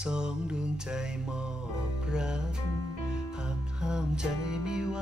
สองดวงใจมอบรักหักห้ามใจไม่ไหว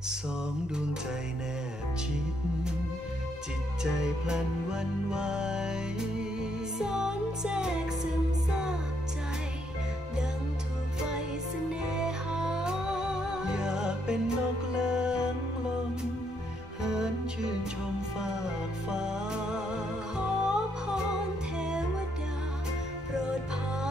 สองดวงใจแนบชิด จิตใจพลันหวันไหวสอนแจกซึมซาบใจ ดังถูกไฟเสน่หา อยากเป็นนกเลิง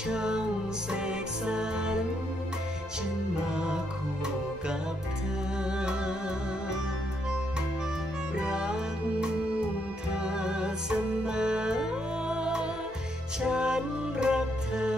ช่างเสกสรรฉันมาคู่กับเธอ รักเธอเสมอ ฉันรักเธอ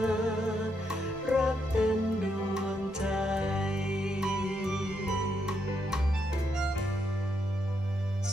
รักเต็มดวงใจ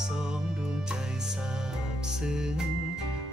สองดวงใจสาบซึ้ง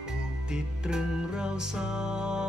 ผูกติดตรึงเราสอง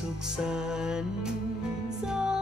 สุขสันต์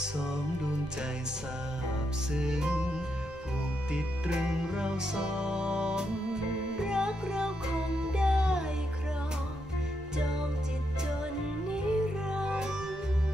สองดวงใจสาบซึ้งผูกติดตรึงเราสองรักเราคงได้ครองจองจิตจนนิรันดร์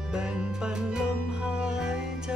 แบ่งปันลมหายใจ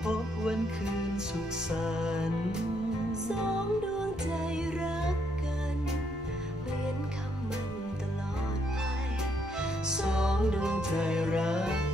พบวันคืนสุขสันต์สองดวงใจรักกันเวียนคำมันตลอดไปสองดวงใจรัก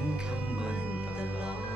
นคำมันตลอด